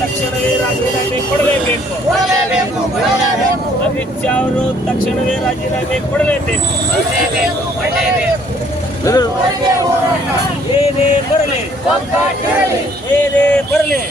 ತಕ್ಷಣವೇ ರಾಜೀನಾಮೆ ಕೊಡಲೇಬೇಕು ಅಮಿತ್ ಶಾ ಅವರು ತಕ್ಷಣವೇ ರಾಜೀನಾಮೆ ಕೊಡಲೇಬೇಕು ಏನೇ ಬರಲಿ ಏನೇ ಬರಲಿ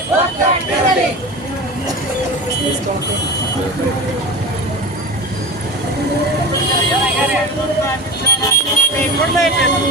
ಕೊಡಲೇಬೇಕು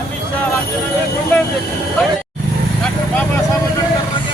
ಅಮಿತ್ ಶಾ ರಾಜೀನಾಮೆ ಕೊಡಲೇಬೇಕು. ಡಾಕ್ಟರ್ ಬಾಬಾ ಸಾಹೇಬ್ ಅಂಬೇಡ್ಕರ್ ಬಗ್ಗೆ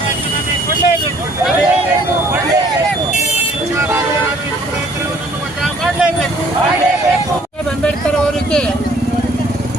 ರಾಜೀನಾಮೆ ಕೊಡಲೇಬೇಕು. ಕೊಡಲೇಬೇಕು ಕೊಡಲೇಬೇಕು. ಅಮಿತ್ ಶಾ ರಾಜೀನಾಮೆ ಕೊಡಲೇಬೇಕು ಬಚಾವ್ ಮಾಡಲೇಬೇಕು ಮಾಡಲೇಬೇಕು ಬಾಬಾ ಅಂಬೇಡ್ಕರ್ ಅವರಿಗೆ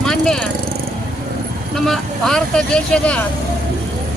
ಮಾನ್ಯ ನಮ್ಮ ಭಾರತ ದೇಶದ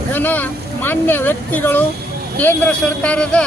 ಘನ ಮಾನ್ಯ ವ್ಯಕ್ತಿಗಳು ಕೇಂದ್ರ ಸರ್ಕಾರದ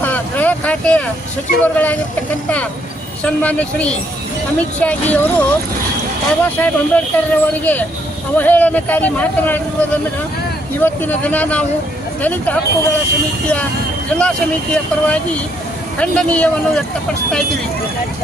ಗೃಹ ಖಾತೆಯ ಸಚಿವರುಗಳಾಗಿರ್ತಕ್ಕಂಥ ಸನ್ಮಾನ್ಯ ಶ್ರೀ ಅಮಿತ್ ಶಾಜಿ ಅವರು ಬಾಬಾ ಸಾಹೇಬ್ ಅಂಬೇಡ್ಕರ್ ಅವರಿಗೆ ಅವಹೇಳನಕಾರಿ ಮಾತನಾಡಿರುವುದನ್ನು ಇವತ್ತಿನ ದಿನ ನಾವು ದಲಿತ ಹಕ್ಕುಗಳ ಸಮಿತಿಯ ಜಿಲ್ಲಾ ಸಮಿತಿಯ ಪರವಾಗಿ ಖಂಡನೀಯವನ್ನು ವ್ಯಕ್ತಪಡಿಸ್ತಾ ಇದ್ದೀವಿ.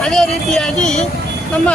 ಅದೇ ರೀತಿಯಾಗಿ ನಮ್ಮ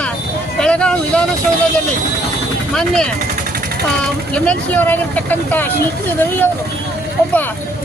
ಬೆಳಗಾವಿ ವಿಧಾನಸೌಧದಲ್ಲಿ ಮಾನ್ಯ ಎಂ ಎಲ್ ಸಿ ಅವರಾಗಿರ್ತಕ್ಕಂಥ ಶ್ರೀ ರವಿ ಅವರು, ಒಬ್ಬ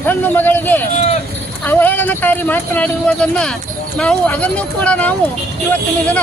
ಹೆಣ್ಣು ಮಗಳಿಗೆ ಅವಹೇಳನಕಾರಿ ಮಾತನಾಡಿರುವುದನ್ನು ನಾವು ಅದನ್ನು ಕೂಡ ನಾವು ಇವತ್ತಿನ ದಿನ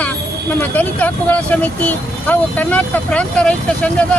ನಮ್ಮ ದಲಿತ ಹಕ್ಕುಗಳ ಸಮಿತಿ ಹಾಗೂ ಕರ್ನಾಟಕ ಪ್ರಾಂತ ರೈತ ಸಂಘದ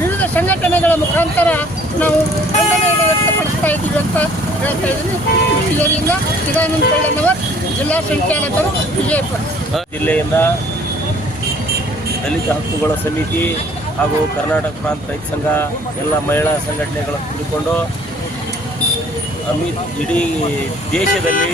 ವಿವಿಧ ಸಂಘಟನೆಗಳ ಮುಖಾಂತರ ನಾವು ಖಂಡನೆಯನ್ನು ವ್ಯಕ್ತಪಡಿಸ್ತಾ ಇದ್ದೀವಿ ಅಂತ ಹೇಳ್ತಾ ಇದ್ದೀನಿ. ಚಿದಾನಂದ ಜಿಲ್ಲಾ ಸಂಚಾಲಕರು ವಿಜಯಪುರ. ಜಿಲ್ಲೆಯಿಂದ ದಲಿತ ಹಕ್ಕುಗಳ ಸಮಿತಿ ಹಾಗೂ ಕರ್ನಾಟಕ ಪ್ರಾಂತ ರೈತ ಸಂಘ ಎಲ್ಲ ಮಹಿಳಾ ಸಂಘಟನೆಗಳನ್ನು ಕೂಡಿಕೊಂಡು ಅಮಿತ್ ಇಡೀ ದೇಶದಲ್ಲಿ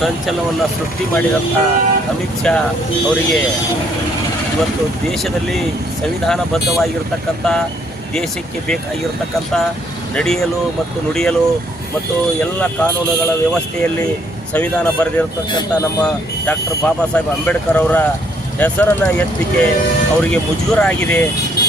ಸಂಚಲನವನ್ನು ಸೃಷ್ಟಿ ಮಾಡಿದಂಥ ಅಮಿತ್ ಶಾ ಅವರಿಗೆ ಇವತ್ತು ದೇಶದಲ್ಲಿ ಸಂವಿಧಾನಬದ್ಧವಾಗಿರ್ತಕ್ಕಂಥ, ದೇಶಕ್ಕೆ ಬೇಕಾಗಿರ್ತಕ್ಕಂಥ ನಡೆಯಲು ಮತ್ತು ನುಡಿಯಲು ಮತ್ತು ಎಲ್ಲ ಕಾನೂನುಗಳ ವ್ಯವಸ್ಥೆಯಲ್ಲಿ ಸಂವಿಧಾನ ಬರೆದಿರತಕ್ಕಂಥ ನಮ್ಮ ಡಾಕ್ಟರ್ ಬಾಬಾ ಸಾಹೇಬ್ ಅಂಬೇಡ್ಕರ್ ಅವರ ಹೆಸರನ್ನು ಎತ್ತಲಿಕ್ಕೆ ಅವರಿಗೆ ಮುಜುಗರ ಆಗಿದೆ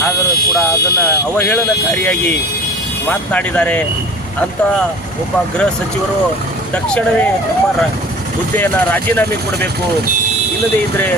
ಆದರೂ ಕೂಡ ಅದನ್ನು ಅವಹೇಳನಕಾರಿಯಾಗಿ ಮಾತನಾಡಿದ್ದಾರೆ. ಅಂತ ಒಬ್ಬ ಗೃಹ ಸಚಿವರು ತಕ್ಷಣವೇ ತಮ್ಮ ಹುದ್ದೆಯನ್ನು ರಾಜೀನಾಮೆ ಕೊಡಬೇಕು. ಇಲ್ಲದೇ ಇದ್ದರೆ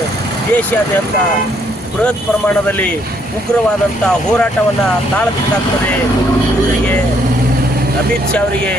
ದೇಶಾದ್ಯಂತ ಬೃಹತ್ ಪ್ರಮಾಣದಲ್ಲಿ ಉಗ್ರವಾದಂಥ ಹೋರಾಟವನ್ನು ತಾಳಬೇಕಾಗ್ತದೆ. ಇವರಿಗೆ ಅಮಿತ್ ಶಾ ಅವರಿಗೆ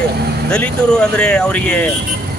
ದಲಿತರು ಅಂದರೆ ಅವರಿಗೆ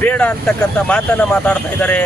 ಬೇಡ ಅಂತಕ್ಕಂಥ ಮಾತನ್ನು ಮಾತಾಡ್ತಾ ಇದ್ದಾರೆ.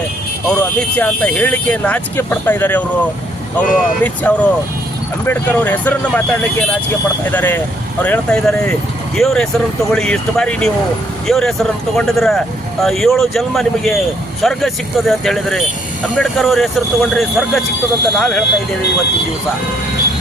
ಅವರು ಅಮಿತ್ ಶಾ ಅಂತ ಹೇಳಲಿಕ್ಕೆ ನಾಚಿಕೆ ಪಡ್ತಾ ಇದ್ದಾರೆ ಅವರು. ಅವರು ಅಮಿತ್ ಶಾ ಅವರು ಅಂಬೇಡ್ಕರ್ ಅವ್ರ ಹೆಸರನ್ನು ಮಾತಾಡಲಿಕ್ಕೆ ನಾಚಿಕೆ ಪಡ್ತಾ ಇದ್ದಾರೆ. ಅವ್ರು ಹೇಳ್ತಾ ಇದ್ದಾರೆ ದೇವ್ರ ಹೆಸರನ್ನು ತಗೊಳ್ಳಿ. ಇಷ್ಟು ಬಾರಿ ನೀವು ದೇವ್ರ ಹೆಸರನ್ನು ತಗೊಂಡಿದ್ರೆ ಏಳು ಜನ್ಮ ನಿಮಗೆ ಸ್ವರ್ಗ ಸಿಗ್ತದೆ ಅಂತ ಹೇಳಿದರೆ, ಅಂಬೇಡ್ಕರ್ ಅವ್ರ ಹೆಸರು ತಗೊಂಡ್ರೆ ಸ್ವರ್ಗ ಸಿಗ್ತದೆ ಅಂತ ನಾವು ಹೇಳ್ತಾ ಇದ್ದೇವೆ ಇವತ್ತಿನ ದಿವಸ.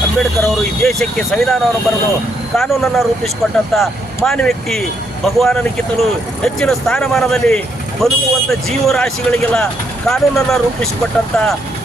ಅಂಬೇಡ್ಕರ್ ಅವರು ಈ ದೇಶಕ್ಕೆ ಸಂವಿಧಾನವನ್ನು ಬರೆದು ಕಾನೂನನ್ನು ರೂಪಿಸಿಕೊಟ್ಟಂಥ ಮಾನ್ಯ ವ್ಯಕ್ತಿ. ಭಗವಾನನಿಗಿಂತಲೂ ಹೆಚ್ಚಿನ ಸ್ಥಾನಮಾನದಲ್ಲಿ ಬದುಕುವಂಥ ಜೀವರಾಶಿಗಳಿಗೆಲ್ಲ ಕಾನೂನನ್ನು ರೂಪಿಸಿಕೊಟ್ಟಂಥ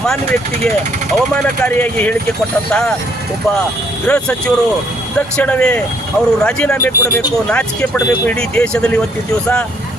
ಮಾನ್ಯ ವ್ಯಕ್ತಿಗೆ ಅವಮಾನಕಾರಿಯಾಗಿ ಹೇಳಿಕೆ ಕೊಟ್ಟಂತಹ ಒಬ್ಬ ಗೃಹ ಸಚಿವರು ತಕ್ಷಣವೇ ಅವರು ರಾಜೀನಾಮೆ ಕೊಡಬೇಕು, ನಾಚಿಕೆ ಪಡಬೇಕು. ಇಡೀ ದೇಶದಲ್ಲಿ ಇವತ್ತಿನ ದಿವಸ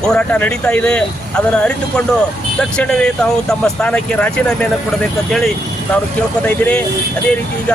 ಹೋರಾಟ ನಡೀತಾ ಇದೆ. ಅದನ್ನು ಅರಿತುಕೊಂಡು ತಕ್ಷಣವೇ ತಾವು ತಮ್ಮ ಸ್ಥಾನಕ್ಕೆ ರಾಜೀನಾಮೆಯನ್ನು ಕೊಡಬೇಕು ಅಂತೇಳಿ ನಾನು ಕೇಳ್ಕೊತಾ ಇದ್ದೀನಿ. ಅದೇ ರೀತಿ ಈಗ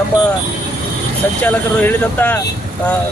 ನಮ್ಮ ಸಂಚಾಲಕರು ಹೇಳಿದಂಥ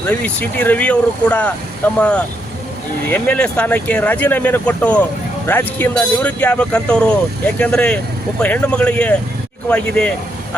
ರವಿ ಸಿ ಟಿ ರವಿ ಅವರು ಕೂಡ ತಮ್ಮ ಎಂ ಎಲ್ ಎ ಸ್ಥಾನಕ್ಕೆ ರಾಜೀನಾಮೆಯನ್ನು ಕೊಟ್ಟು ರಾಜಕೀಯದಿಂದ ನಿವೃತ್ತಿ ಆಗ್ಬೇಕಂತವರು. ಯಾಕೆಂದರೆ ಒಬ್ಬ ಹೆಣ್ಣು ಮಗಳಿಗೆ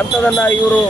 ಅಂಥದನ್ನು ಇವರು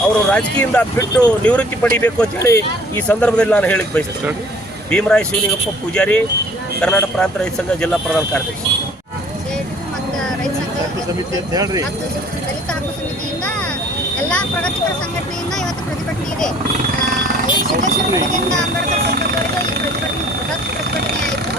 ಅವರು ರಾಜಕೀಯದಿಂದ ಬಿಟ್ಟು ನಿವೃತ್ತಿ ಪಡಿಬೇಕು ಅಂತೇಳಿ ಈ ಸಂದರ್ಭದಲ್ಲಿ ನಾನು ಹೇಳಿಕ್ಕೆ ಬಯಸ್ತೇನೆ. ಭೀಮರಾಯ ಶಿವಲಿಂಗಪ್ಪ ಪೂಜಾರಿ ಕರ್ನಾಟಕ ಪ್ರಾಂತ ರೈತ ಸಂಘ ಜಿಲ್ಲಾ ಪ್ರಧಾನ ಕಾರ್ಯದರ್ಶಿ. ದಲಿತ ಹಕ್ಕು ಸಮಿತಿಯಿಂದ ಎಲ್ಲ ಪ್ರಗತಿಪರ ಸಂಘಟನೆಯಿಂದ ಇವತ್ತು ಪ್ರತಿಭಟನೆ ಇದೆ. ಆ, ಈ ಸಿದ್ದೇಶ್ವರ ಬೆಳಗ್ಗೆಯಿಂದ ಅಂಬೇಡ್ಕರ್ ಸರ್ಕಲ್ವರೆಗೂ ಈ ಪ್ರತಿಭಟನೆ ಬೃಹತ್ ಪ್ರತಿಭಟನೆ ಆಯಿತು.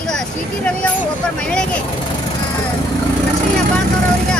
ಈಗ ಸಿ ಟಿ ರವಿ ಅವರು ಒಬ್ಬ ಮಹಿಳೆಗೆ ಆ, ಲಕ್ಷ್ಮೀ ಹೆಬ್ಬಾಳ್ಕರ್ ಅವರಿಗೆ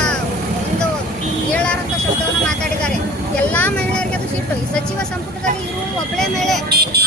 ಒಂದು ಹೇಳಾರಂಥ ಶಬ್ದವನ್ನು ಮಾತಾಡಿದ್ದಾರೆ ಎಲ್ಲ ಸಿಟ್ಟು. ಈ ಸಚಿವ ಸಂಪುಟದಲ್ಲಿ ಇರುವ ಒಬ್ಬಳೇ ಮೇಲೆ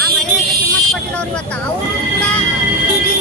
ಆ ಮಹಿಳೆಗೆ ಸಂಬಂಧಪಟ್ಟಿರೋರು ಕೊಟ್ಟಿಲ್ಲ ಅವ್ರು ಇವತ್ತು. ಅವರು ಕೂಡ ಇಡೀ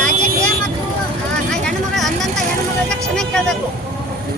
ರಾಜ್ಯಕ್ಕೆ ಮತ್ತು, ಆ ಹೆಣ್ಮಗಳ ಅಂದಂಥ ಹೆಣ್ಮಗಳಿಗೆ ಕ್ಷಮೆ ಕೇಳಬೇಕು.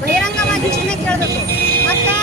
ಬಹಿರಂಗವಾಗಿ ಕ್ಷಮೆ ಕೇಳಬೇಕು. ಮತ್ತು,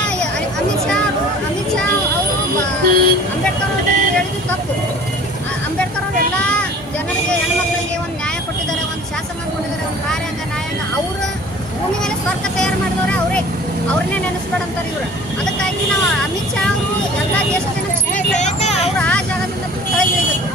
ಅಮಿತ್ ಶಾ ಅವರು, ಅಮಿತ್ ಶಾ ಅವರು ಅಂಬೇಡ್ಕರ್ ಅವರು ಹೇಳಿದ್ದು ತಪ್ಪು. ಅಂಬೇಡ್ಕರ್ ಅವರು ಎಲ್ಲ ಜನರಿಗೆ, ಹೆಣ್ಮಕ್ಳಿಗೆ ಒಂದು ನ್ಯಾಯ ಕೊಟ್ಟಿದ್ದಾರೆ, ಒಂದು ಶಾಸನ ಕೊಟ್ಟಿದ್ದಾರೆ, ಒಂದು ಕಾರ್ಯಾಂಗ, ನ್ಯಾಯಾಂಗ. ಅವರು ಭೂಮಿ ಮೇಲೆ ಸ್ವರ್ಗ ತಯಾರು ಮಾಡಿದವರೇ ಅವರೇ. ಅವ್ರನ್ನೇ ನೆನೆಸ್ಬೇಡ ಅಂತಾರೆ ಇವರು ನಾವು ಅಮಿತ್ ಶಾ ಅವರು ಎಲ್ಲ ದೇಶದ ಅವರು ಆ ಜಾಗದಿಂದ ಕೆಳಗಿಳಿಬೇಕು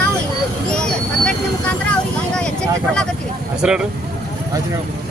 ನಾವು ಇಡೀ ಸಂಘಟನೆ ಮುಖಾಂತರ ಅವ್ರಿಗೆ ಈಗ ಎಚ್ಚರಿಕೆ ಕೊಡ್ಲಾಕತ್ತೀವಿ.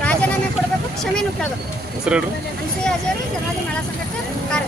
ರಾಜೀನಾಮೆ ಕೊಡಬೇಕು ಕ್ಷಮೆನೂ ಕೇಳಬೇಕು. ಹೇಳ್ರಿ. ಅನ್ಸೂಯ ಹಜಾರಿ ಜನವಾದಿ ಮಹಿಳಾ ಸಂಘಟನೆ ಕಾರ್ಯ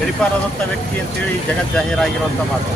ಗಡಿಪಾರಾದಂಥ ವ್ಯಕ್ತಿ ಅಂತೇಳಿ ಜಗತ್ ಜಾಹೀರಾಗಿರುವಂಥ ಮಾತು.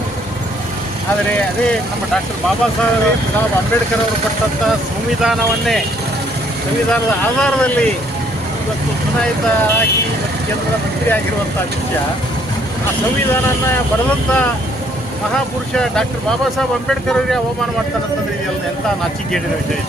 ಆದರೆ ಅದೇ ನಮ್ಮ ಡಾಕ್ಟರ್ ಬಾಬಾ ಸಾಹೇಬ್ ಸಾಹೇಬ್ ಅಂಬೇಡ್ಕರ್ ಅವರು ಕೊಟ್ಟಂಥ ಸಂವಿಧಾನವನ್ನೇ ಸಂವಿಧಾನದ ಆಧಾರದಲ್ಲಿ ಇವತ್ತು ಚುನಾಯಿತರಾಗಿ ಮತ್ತು ಕೇಂದ್ರದ ಮಂತ್ರಿ ಆಗಿರುವಂಥ ಶಾ ಆ ಸಂವಿಧಾನನ ಬರೆದಂಥ ಮಹಾಪುರುಷ ಡಾಕ್ಟರ್ ಬಾಬಾ ಸಾಹೇಬ್ ಅಂಬೇಡ್ಕರ್ ಅವರಿಗೆ ಅವಮಾನ ಮಾಡ್ತಾರಂತಂದ್ರೆ ಇದೆಲ್ಲ ಎಂಥ ನಾಚಿಕೆಗೇಡಿನ ವಿಷಯ.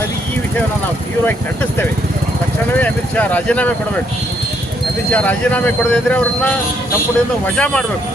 ಅದು ಈ ವಿಷಯವನ್ನು ನಾವು ತೀವ್ರವಾಗಿ ಖಂಡಿಸ್ತೇವೆ. ತಕ್ಷಣವೇ ಅಮಿತ್ ಶಾ ರಾಜೀನಾಮೆ ಕೊಡಬೇಕು. ಅಮಿತ್ ಶಾ ರಾಜೀನಾಮೆ ಕೊಡದೇ ಅವರನ್ನ ಸಂಪುಟದಿಂದ ವಜಾ ಮಾಡಬೇಕು.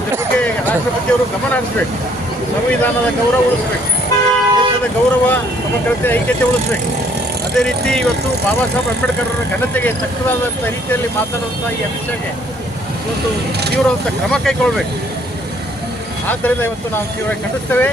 ಇದ್ರ ಬಗ್ಗೆ ರಾಷ್ಟ್ರಪತಿಯವರು ಗಮನ ಹರಿಸ್ಬೇಕು. ಸಂವಿಧಾನದ ಗೌರವ ಉಳಿಸ್ಬೇಕು. ದೇಶದ ಗೌರವ, ಸಮಗ್ರತೆ, ಐಕ್ಯತೆ ಉಳಿಸ್ಬೇಕು. ಅದೇ ರೀತಿ ಇವತ್ತು ಬಾಬಾ ಸಾಹೇಬ್ ಅಂಬೇಡ್ಕರ್ ಅವರ ಘನತೆಗೆ ತಕ್ಕದಾದಂಥ ರೀತಿಯಲ್ಲಿ ಮಾತಾಡುವಂಥ ಈ ಅಮಿಷಾಗೆ ಇವತ್ತು ತೀವ್ರವಾದಂಥ ಕ್ರಮ ಕೈಗೊಳ್ಬೇಕು. ಆದ್ದರಿಂದ ಇವತ್ತು ನಾವು ತೀವ್ರ ಖಂಡಿಸ್ತೇವೆ.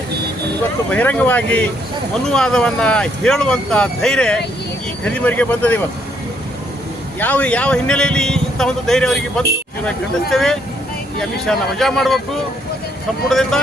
ಇವತ್ತು ಬಹಿರಂಗವಾಗಿ ಅನುವಾದವನ್ನು ಹೇಳುವಂಥ ಧೈರ್ಯ ಈ ಖದೀಮರಿಗೆ ಬಂದದೆ ಇವತ್ತು. ಯಾವ ಯಾವ ಹಿನ್ನೆಲೆಯಲ್ಲಿ ಇಂಥ ಒಂದು ಧೈರ್ಯ ಅವರಿಗೆ ಬಂದು ತೀವ್ರ ಖಂಡಿಸ್ತೇವೆ. ಈ ಅಮಿತ್ ಶಾ ವಜಾ ಮಾಡಬೇಕು. ಸಂಪುಟದಿಂದ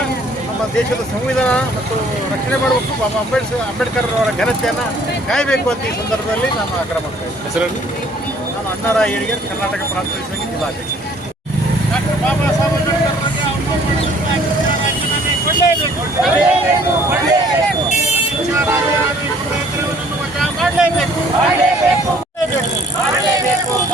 ನಮ್ಮ ದೇಶದ ಸಂವಿಧಾನ ಮತ್ತು ರಕ್ಷಣೆ ಮಾಡಬೇಕು. ಬಾಬಾ ಅಂಬೇಡ್ಕರ್ ಅಂಬೇಡ್ಕರ್ ಅವರ ಘನತೆಯನ್ನು ಕಾಯಬೇಕು ಅಂತ ಈ ಸಂದರ್ಭದಲ್ಲಿ ನಾನು ಆಗ್ರಹ ಮಾಡ್ತಾ ಇದ್ದೀನಿ. ನಾನು ಅಣ್ಣಾರ ಏಳಿಗೆ ಕರ್ನಾಟಕ ಪ್ರಾಂತ ಸಂಘ ಜಿಲ್ಲಾಧ್ಯಕ್ಷ ಡಾಕ್ಟರ್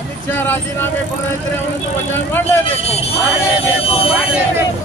ಅಮಿತ್ ಶಾ ರಾಜೀನಾಮೆ ಕೊಡದಿದ್ದರೆ ಅವರನ್ನು ವಜಾ ಮಾಡಲೇಬೇಕು. ಮಾಡಲೇಬೇಕು.